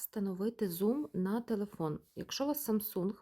встановити зум на телефон? Якщо у вас Samsung,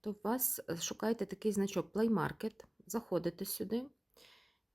то у вас е, шукаєте такий значок Play Market, заходите сюди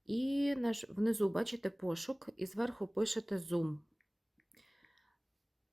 і внизу бачите пошук, і зверху пишете Zoom.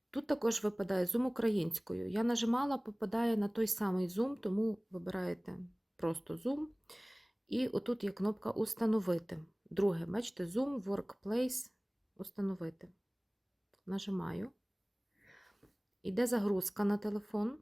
Тут також випадає Zoom українською. Я нажимала, попадає на той самий Zoom, тому вибираєте просто Zoom. І отут є кнопка Установити. Друге, бачите, Zoom, Workplace, Установити. Нажимаю. Іде загрузка на телефон.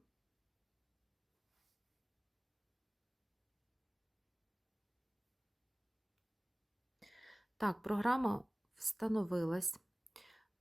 Так, програма встановилась.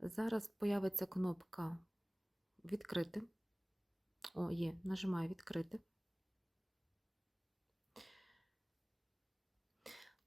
Зараз появиться кнопка Відкрити. О, є, нажимаю Відкрити.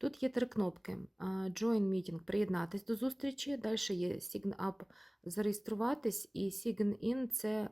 Тут є три кнопки: Join Meeting приєднатись до зустрічі. Далі є Sign Up зареєструватись, і Sign In це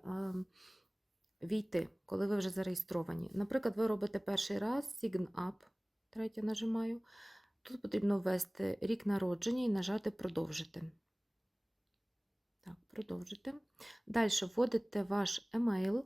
війти, коли ви вже зареєстровані. Наприклад, ви робите перший раз Sign Up, третє нажимаю. Тут потрібно ввести рік народження і нажати Продовжити. Так, продовжити. Далі вводите ваш емейл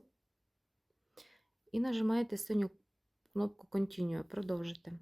і нажимаєте синю кнопку Continue, продовжити.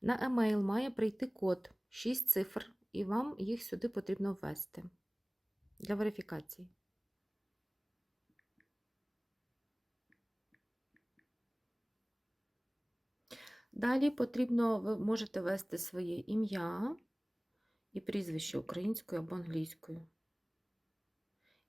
На емейл має прийти код 6 цифр, і вам їх сюди потрібно ввести для верифікації. Далі потрібно, ви можете ввести своє ім'я і прізвище українською або англійською.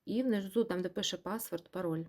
І внизу, там, де пише паспорт, пароль.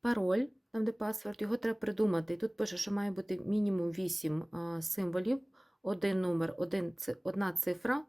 Пароль, там, де паспорт, його треба придумати. І тут пише, що має бути мінімум 8 а, символів, один номер, один, одна цифра,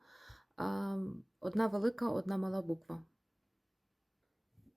одна велика, одна мала буква.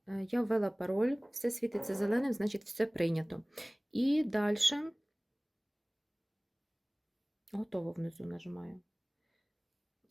Е, Я ввела пароль, все світиться зеленим, значить все прийнято. І далі готово внизу нажимаю.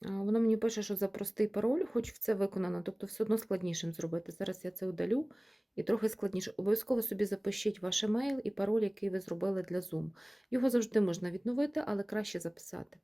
Воно мені пише, що за простий пароль, хоч це виконано, тобто все одно складнішим зробити. Зараз я це удалю і трохи складніше. Обов'язково собі запишіть ваш емейл і пароль, який ви зробили для Zoom. Його завжди можна відновити, але краще записати.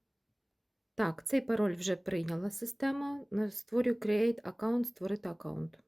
Так, цей пароль вже прийняла система. На- Створюю Create Account, створити аккаунт.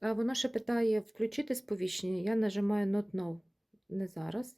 Воно ще питає включити сповіщення. Я нажимаю Not Now. Не зараз.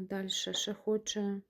Далі ще хоче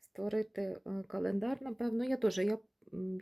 створити е, календар, напевно. Я теж я,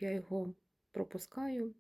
я його пропускаю.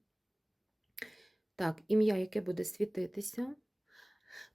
Так, ім'я, яке буде світитися.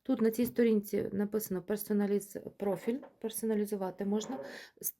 Тут на цій сторінці написано персоналіз... профіль, персоналізувати можна,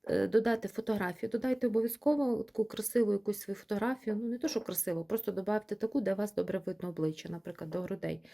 е, додати фотографію. Додайте обов'язково таку красиву якусь свою фотографію. Ну, не то, що красиву, просто додайте таку, де вас добре видно обличчя, наприклад, до грудей.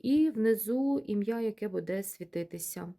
І внизу ім'я, яке буде світитися.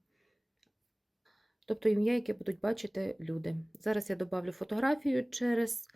Тобто ім'я, яке будуть бачити люди. Зараз я добавлю фотографію через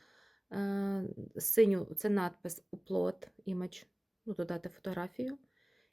е, синю, це надпис Upload Image, ну, додати фотографію,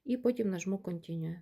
і потім нажму Continue.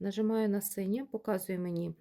Нажимаю на синє, показує мені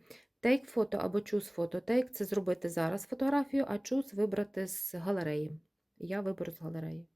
Take фото або Choose фото. Take – це зробити зараз фотографію, а Choose – вибрати з галереї. Я виберу з галереї.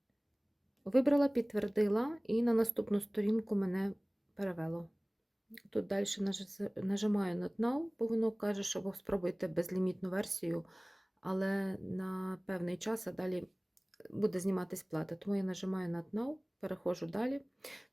Вибрала, підтвердила, і на наступну сторінку мене перевело. Тут далі нажимаю Not Now, бо воно каже, що ви спробуйте безлімітну версію, але на певний час, а далі буде зніматись плата. Тому я нажимаю Not Now, переходжу далі.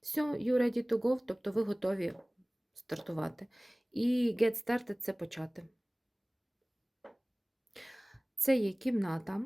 Все, you ready to go, тобто ви готові стартувати. І Get Started – це почати. Це є кімната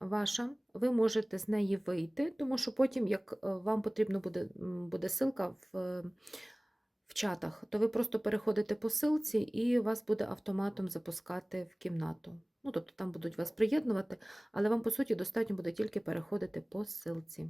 ваша, ви можете з неї вийти, тому що потім, як е, вам потрібно буде, буде ссылка в, в чатах, то ви просто переходите по ссылці і вас буде автоматом запускати в кімнату. Ну, тобто там будуть вас приєднувати, але вам, по суті, достатньо буде тільки переходити по ссылці.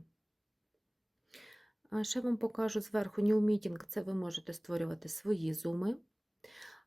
А ще вам покажу зверху New Meeting, це ви можете створювати свої зуми.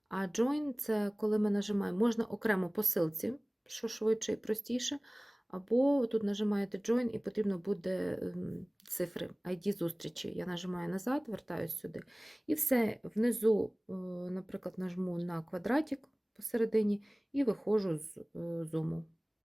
А Join це коли ми нажимаємо, можна окремо по ссылці, що швидше і простіше. Або тут нажимаєте Join і потрібно буде ем, цифри ID зустрічі. Я нажимаю назад, вертаюсь сюди. І все, внизу, е, наприклад, нажму на квадратик посередині і виходжу з е, зуму.